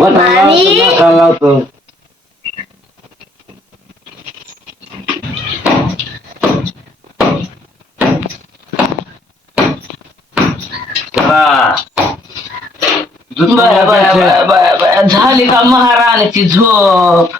वटाला लावतो, झाली का महाराणीची झोप?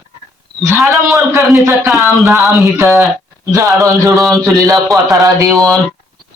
झालं मोलकरणीचं काम धाम इथं झाडून झुडून चुलीला पोतारा देऊन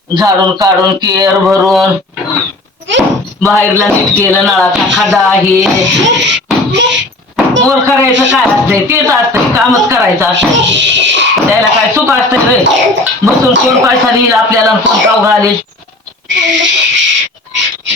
झाडून काढून केर भरून. बाहेरला नीट केलं नळाचा खडा आहे. मोर करायचं काय असतंय? तेच असतंय. कामच करायचं असतंय. त्याला काय सुख असतंय रे? बसून कोण पैसा देईल आपल्याला कोण खाऊ घालेल?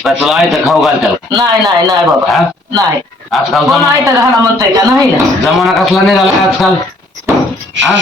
काय तुला आहे तर खाऊ घाल त्याला नाही नाही नाही बाबा. हा? नाही. आजकाल कोण आहे तर घाला म्हणताय का? नाही ना. जमाना कसला निघाला आजकाल? हा?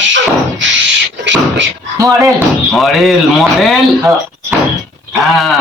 मॉडेल. Model model? हा.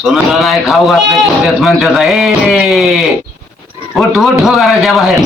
सोनाला नाही खाऊ घातलं तेच म्हणतात ए! उठ उठ हो घराच्या बाहेर.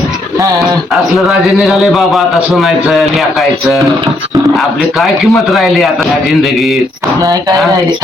असलं राजे निघाले बाबा आता सुनायचं लेकायचं. आपली काय किंमत राहिली आता ह्या जिंदगीत? नाही काय? राहिले.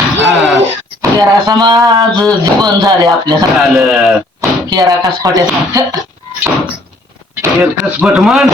केरा समाज जीवन झाले आपल्या. झालं. केरा कसपट्यासारखं. कसपट म्हण.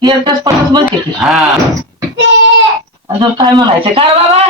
केर कसपटच म्हणते की. हा. अजून काय म्हणायचं? काय बाबा!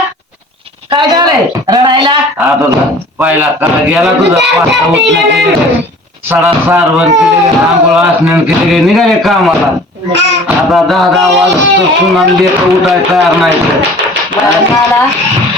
काय झालंय? रडायला? आता. पहिला कला गेला तुझा पाच उठले केले. सडा सारवण केले आंघोळ असण्यान केले निघाले कामाला? आता दहा दहा वाजता सुनान लेक उठाय तयार नाही मला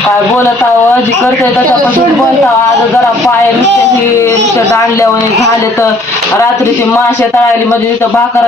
काय बोलत आहो? जी करतोय त्याच्यापासून बोलता. आज जरा पाय नुसते नुसते दांडल्यावर झाले तर रात्री ते मासे तळाली म्हणजे तिथं भाकर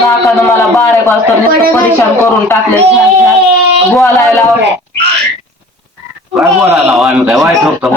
नाकानं मला बारा वाजता परेशान करून टाकले छान छान. बोलायला काय बोलायला आम्ही काय वाईट होतो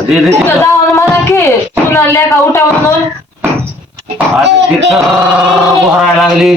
दे दे तिथं जाऊन मला की तुला लेका उठा म्हणून आता ती तर लागली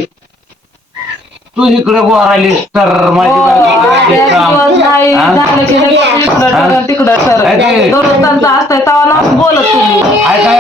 तू इकडे गोहरायली तर माझी बायको करायची काम. दिवस नाही हा? झालं की लगेच इकडं हा? तिकडं काय ते? त्यांचं असतंय तेव्हा ना बोलत तुम्ही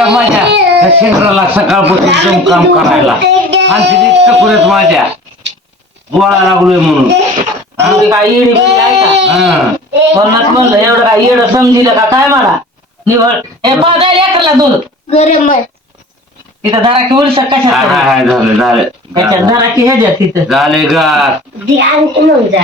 माझ्या त्या शेंद्राला सकाळपासून जम काम करायला आणि तिथे टकुऱ्यात माझ्या गोळा लागलोय म्हणून तुम्ही काय येडी बिडी आहे का? हा. म्हणूनच म्हणलं एवढं काय येडं समजिलं का? काय मला निवड हे पाहता लेकरला दूध. गरम तिथं धरा की उलसक हा, कशात हा, तरी. हा, झालं झालं. त्याच्यात धरा की ह्याच्यात तिथं. झाले गार ध्यान मग जा.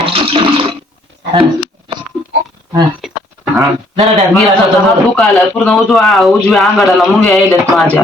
हा. हा. हा? जरा त्यात गिलास होता दुखायला पूर्ण उजवा उजव्या अंगाडाला मुंग्या यायल्यात माझ्या.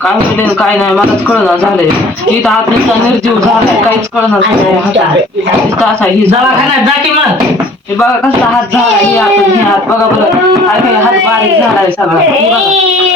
काय होते काय नाही मलाच कळना झालंय. इथं हात नुसता निर्जीव झालाय काहीच कळना झालंय नुसता असा ही दवाखान्यात जा की मग. हे बघा कसला हात झाला हे हात आणि हे हात बघा बरं. काय काय हात बारीक झालाय सगळा. हे बघा.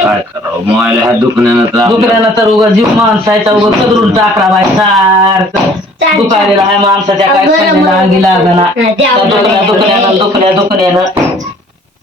काय करावं? मोबाईल ह्या दुखण्यानं तर आपलं- दुखण्यानं तर उगा जीव माणसाचा उगा कदरून टाकला बाय सारखं. दुखायला आहे माणसाच्या काय खाण्याला अंगी लागला दुखण्या दुखण्यानं दुखण्या दुखण्यानं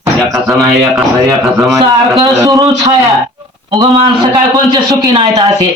एकाचा नाही एकाचा एकाचा नाही सारखं एकाचा. सुरूच हाया उगा माणसं काय कोणते सुखी नाहीत असे.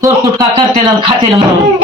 कोरकुट का करतील आणि खातील म्हणून.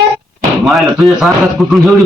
मायला तुझ्या सारखाच कुठून एवढी?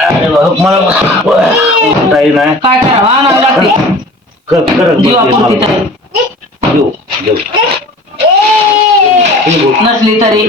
अरे मला काही नाही. काय करावं? आणावं लागते. कर कर जीवापुरती तरी. घेऊ घेऊ नसली तरी.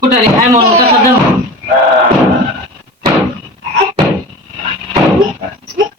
कुठे काय म्हणून कसं जम?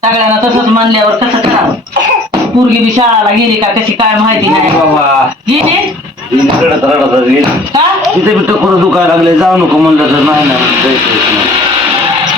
सगळ्यांना तसंच मानल्यावर कसं करावं? पोरगी बी शाळाला गेली का? कशी काय माहिती नाही बाबा. गेली? रडत रडत गेली. का? तिथे बी टकोर दुखायला लागले जाऊ नको म्हणलं तर नाही ना.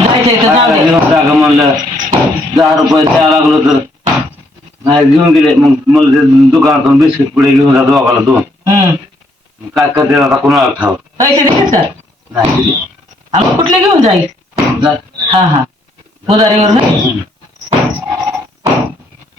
जायचंय तर जाऊ दे. टाका म्हणलं. दहा रुपये द्यायला लागलो तर नाही घेऊन गेले. मग मला ते दुकानातून बिस्किट पुढे घेऊन जा दोघाला दोन. हम्म. मग काय करते आता? कोणाला ठाव? पैसे देतात सर नाही. दिले. आणि मग कुठले घेऊन जाईल? जा. हा हा. उदारीवर नाही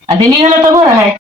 आणि ते निघालं तर बरं आहे.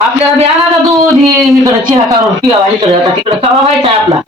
आपल्याला बी आणा दूध हे इकडं चहा करून पिवा इकडे. आता तिकडे कवा व्हायचा आपला?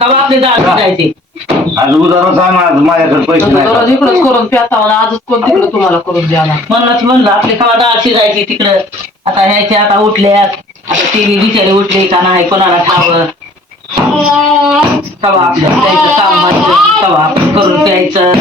कवा आपले दाळ जायचे आज उदाहरण सांग आज माझ्याकडे पैसे नाही दररोज इकडंच करून प्याता म्हणा आजच कोण तिकडे तुम्हाला करून द्या म्हणूनच म्हणलं आपले कवा डाळ शिजायची तिकडं? आता ह्याचे आता उठल्यात. आता ते बी बिचारे उठले का नाही कोणाला खावं प्यायचं आपण करून प्यायचं.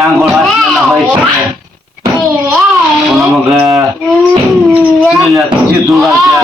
आंघोळ व्हायचं पुन्हा मग चितू घालत्या.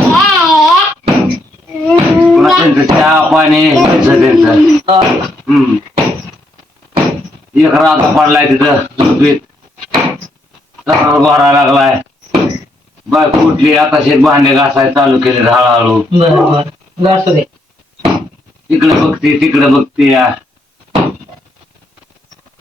पुन्हा त्यांचं चहा पाणी व्हायचं त्यांचं. अं, हम्म. एक रागा पडलाय तिथं झोपेत तसाच भरा लागलाय. बाय कुठली? आता शेत भांडे घासाय चालू केले हळूहळू. बरं बरं. घासू दे. तिकडे बघते तिकडे बघते या.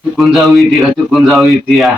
तिकून जाऊ येते का तिकून जाऊ येते या.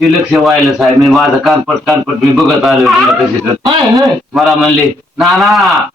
ते लक्ष व्हायला साहेब मी माझं कानपट कानपट मी बघत आलो तिला कशी कर होय होय. मला म्हणले ना ना.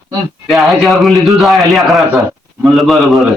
त्या ह्याच्यावर म्हणले दूध आहे लेकराचं म्हणलं बरं बरं.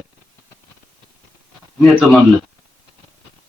नेतो म्हणलं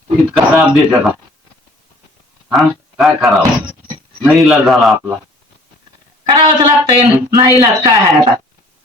इतका दाब देते का हा? काय करावं? नाही इलाज झाला आपला. करावंच लागतंय नाही इलाज काय आहे आता?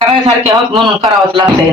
करायसारखे आहोत म्हणून करावंच लागतंय.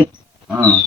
हं.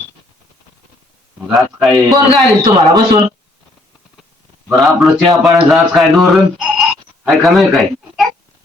मग आज काय? कोण गाडीत तुम्हाला बसून? बरं आपलं चहा पाण्याचं आज काय धोरण? आहे का नाही काय?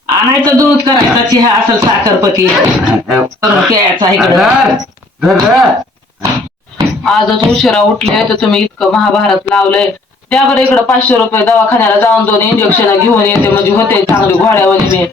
आणायचं दूध करायचं चहा असेल साखरपती. करून प्यायचा इकडं. आजच उशिरा उठले तर तुम्ही इतकं महाभारत लावलंय. द्या बरं इकडं पाचशे रुपये दवाखान्याला जाऊन दोन इंजेक्शन घेऊन येते म्हणजे होते चांगली मी.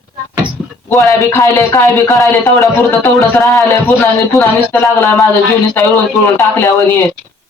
गोळ्या बी खायले काय बी करायले तेवढ्या पुरतं तेवढंच राहायलंय पुन्हा पुन्हा निसतं लागलाय माझा जीव नुसता इळून पिळून टाकल्यावानी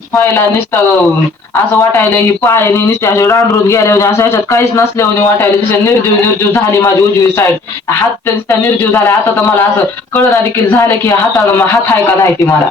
व्हायला नुसतं असं वाटायला ही पायाने नुसते असे रांडरूत गेल्यावर असं ह्याच्यात काहीच नसल्यावर वाटायला. तसं निर्जीव निर्जीव झाली माझी उजवी साईड हात तर नुसता निर्जीव झाला. आता तर मला असं कळना देखील झालं की हाताला हात आहे का नाही ती मला.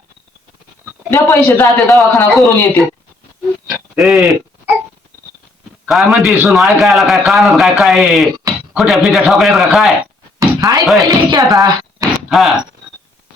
द्या पैसे जाते दवाखाना करून येते. ए काय म्हणते सुन? ऐकायला काय कानात काय काय खोट्या पिट्या ठोकल्यात का काय? हाय काय की आता? हा.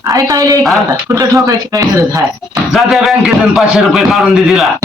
की हा? आता? कुठं ठोकायची काय गरज? आहे जात्या बँकेतून पाचशे रुपये काढून दे तिला.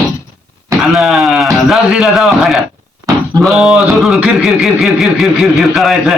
आणि जाऊ दिला दवाखान्यात. रोज उठून किरकिर किरकिर किरकिर किरकिर करायचं.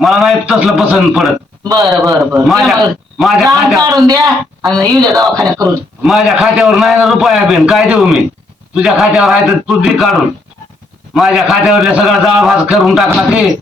मला नाही तसलं पसंत पडत. बरं बरं बरं. माझ्या- खात्यात- काढून द्या आणि येऊ द्या दवाखान्यात करून. माझ्या खात्यावर नाही ना रुपया बिन. काय देऊ मी? तुझ्या खात्यावर आहे तर तू दे काढून. माझ्या खात्यावरल्या सगळा जाळभास करून टाकला ते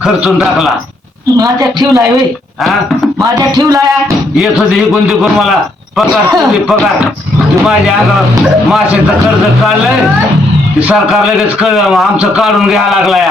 खर्चून टाकला. माझ्यात ठेवलाय वे हा? माझ्यात ठेवलाय. येत होते हे कोणते कोण मला? पगार तुम्ही पगार. ते माझ्या अंगावर माशाचं कर्ज काढलंय. ते सरकार लगेच कळ आमचं काढून घ्यायला लागलाय.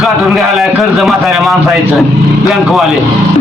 काढून घ्यायला कर्ज म्हाताऱ्या माणसायचं बँकवाले.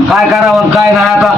काय करावं काय नाही आता?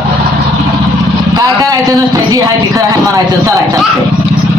काय करायचं नसतं? जी आहे ती खरं आहे म्हणायचं चालायचं असतं.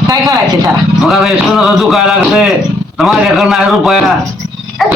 काय करायचं त्याला? मग आता हे सोनं दुखायला लागतंय. तर माझ्याकडनं आहे रुपया.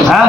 हा?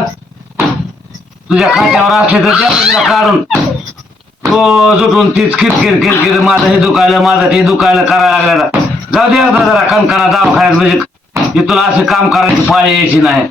तुझ्या खात्यावर असले तर तुला काढून. रोज उठून तीच किरकिर किरकिर. माझं हे दुखायलं माझं ते दुखायलं करायला लागलं जाऊ दे आता जरा कणकणा दवाखान्यात म्हणजे तुला असं काम करायची पाळी यायची नाही.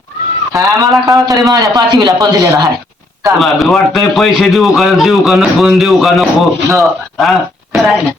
काय मला कळत तरी माझ्या पाचवीला पण दिलेला आहे. काम तुला बी वाटतंय पैसे देऊ का देऊ का नको देऊ का नको? हो. हा? खरं आहे ना.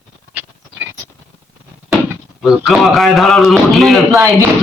कवा काय धडाडून उठली? देत नाही. देत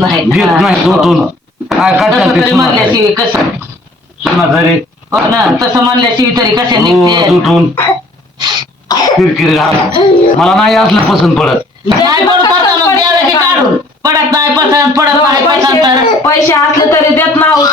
नाही हो, हो. काय तसं काय तरी म्हणल्याशिवाय कसं? सुना तरी हो ना तसं म्हणल्याशिवाय तरी कसे रोज निघते? उठून. किरकिर घाला. मला नाही असलं पसंत पडत. नाही पडत आता मग द्यावे की काढून. पडत नाही पसंत पडत नाही पसंत. तर पैसे पैसे असले तरी देत नाव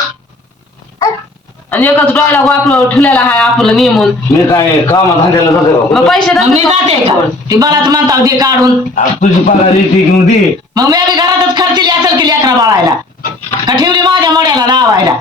आणि एकच डोळ्याला वाकलं ठेवलेला आहे आपलं नेमून. मी काय कामात धंद्याला जातो मग का? पैसे मग मी जाते का ती मलाच म्हणता दे काढून. तुझी पगार येते मग दे. मग मी आम्ही घरातच खर्चली असेल की लेकरा बाळायला? का ठेवली माझ्या मड्याला लावायला?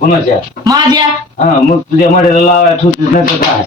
कोणाच्या? माझ्या? हा मग तुझ्या मड्याला लावायला ठेवतीस नाही तर काय?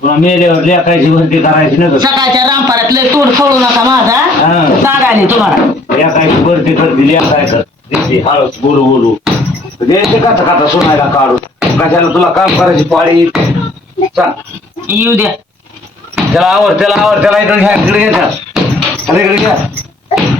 पुन्हा मेल्यावर लेखायची भरती करायची नाही? सकाळच्या रामपारात लय तोड फोडू नका माझा. हा. सांगायला तुम्हाला. लेखायची भरती करते लेखायचं. देते हळूच बोलू बोलू द्यायचे का खाता सोनायला काढून कशाला तुला काम करायची पाळी? सांग येऊ द्या. त्याला आवड त्याला आवड त्याला इकडे घ्या इकडे घ्या. त्याला. त्याला इकडे घ्या.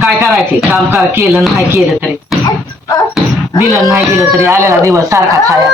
काय करायचे? काम का केलं नाही केलं तरी. दिलं नाही दिलं तरी आलेला दिवस सारखा खाया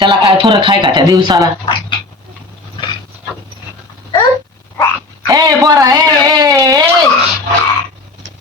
त्याला काय फरक आहे का त्या दिवसाला ए पोरा ए ए, ए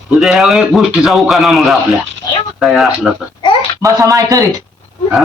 तुझ्या ह्या एक गोष्टीचा उकाना मग आपल्या काय असलं तर बसा माय करीत हा?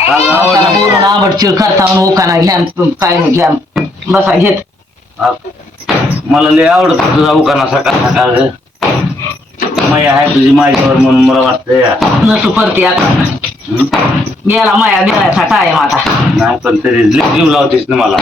आवडलं. बोलून करता म्हणून उकाना घ्या न काय नाही घ्या बसा घेत हा. मला लय आवडत तुझा उकाना सकाळ सकाळ. माया आहे तुझी माझ्यावर म्हणून मला वाटतं नसू परती आता. गेला माया गेलायचा टाइम आता नाही पण तरी जीव लावतीस ना मला.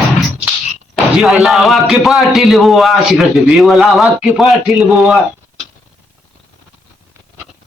जीव काय लाव? लावा की पाटील बुवा अशी करते. जीव लावा की पाटील बुवा.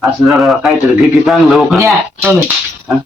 असं जरा काहीतरी घे की चांगलं उकाना. घ्या तुम्ही. हा?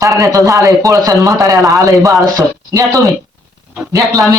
तरण्याचं झालंय कोळसन म्हाताऱ्याला आलंय बाळस घ्या तुम्ही. घेतला मी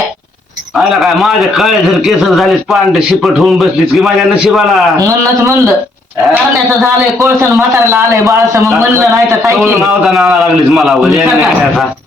आयला काय माझ्या काळे जर केस झालीस पांढरे शिपट होऊन बसलीस की माझ्या नशिबाला. म्हणूनच म्हणलं करण्याचं झालंय कोळसन म्हाताऱ्याला आलंय बाळसं मग म्हणलं नाही तर काय कौल लागलीस मला उद्या.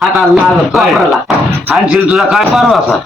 हाताला वापराला हाणशील तुझा काय परवासा?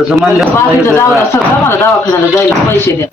तसं बाकीचं जाऊ द्या म्हणलं सगळं मला दवाखान्याला जायला पैसे द्या?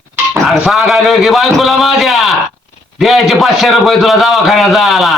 अरे सांगायला की बायकोला माझ्या. द्यायचे पाचशे रुपये तुला दवाखान्यात जायला.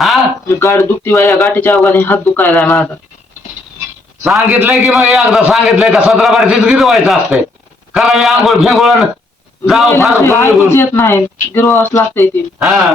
हा? गाडी दुखती बाई या गाठीच्या अवघाने हात दुखायला माझा. सांगितलंय की मग एकदा सांगितलंय का सतरा बार तिथं किती व्हायचं असतंय? करावी आंघोळ फेंगोळ जाऊ फार ऐकूच. येत नाही. गिरवास लागतंय ते. हा.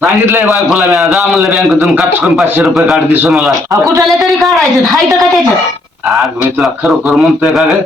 सांगितलंय बायकोला मी जा म्हणलं बँकेतून काटकन पाचशे रुपये काढ दिसून मला. अहो, कुठाले तरी काढायचं हाय तर का त्याच्यात? आग मी तुला खरोखर म्हणतोय का ग?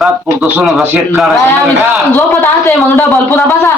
तात्पुरतं सोनाचा शेत काय काढायचा का? झोपत असते मग डबल पुन्हा बसा.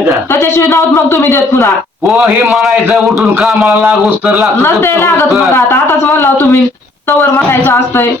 का? त्याच्याशिवाय नव्हत मग तुम्ही देत पुन्हा. हो हे म्हणायचं उठून कामाला लागूस तर लागतो नसते लागत मग आता. आताच म्हणला तुम्ही तवर म्हणायचं असतंय.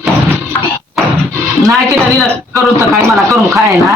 नाही तिला दिलं करून तर काय मला करून खाय ना.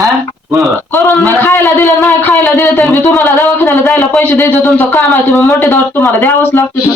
हा? बरं. करून मी खायला दिलं नाही खायला दिलं तर मी तुम्हाला दवाखान्याला जायला पैसे द्यायचं तुमचं काम आहे तुम्ही मोठे दवाख तुम्हाला द्यावंच लागतं.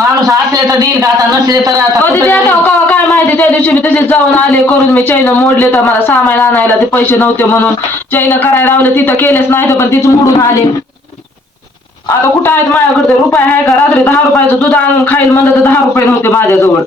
माणूस असले तर देईल का? आता नसले तर आता कधी कुठं देईल? का काय माहिती त्या दिवशी मी तसेच जाऊन आले करून मी चैन मोडले तर मला सामान आणायला ते पैसे नव्हते म्हणून. चैन करायला लावले तिथं केलेच नाही तर पण तीच मोडून आले. आता कुठं आहेत माझ्याकडे? रुपये आहे का? रात्री दहा रुपयाचं दूध आणून खाईल म्हणलं तर दहा रुपये नव्हते माझ्याजवळ.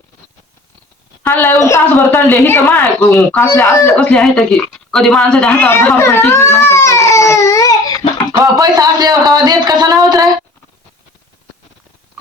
हल्ला येऊन तासभर तणले ही तर माय कसल्या असल्या कसले आहेत की? कधी माणसाच्या हातावर दहा रुपये टिकत नाही. कवा पैसा असल्यावर कवा देत कसा ना होत रे?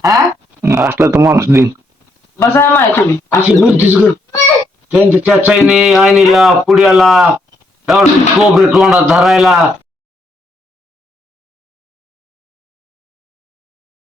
हा असलं तर माणूस देईन. बसा माय तुम्ही अशी बुद्धीच ग त्यांच्या चैनी आईनीला पुड्याला कोबरे तोंडात धरायला.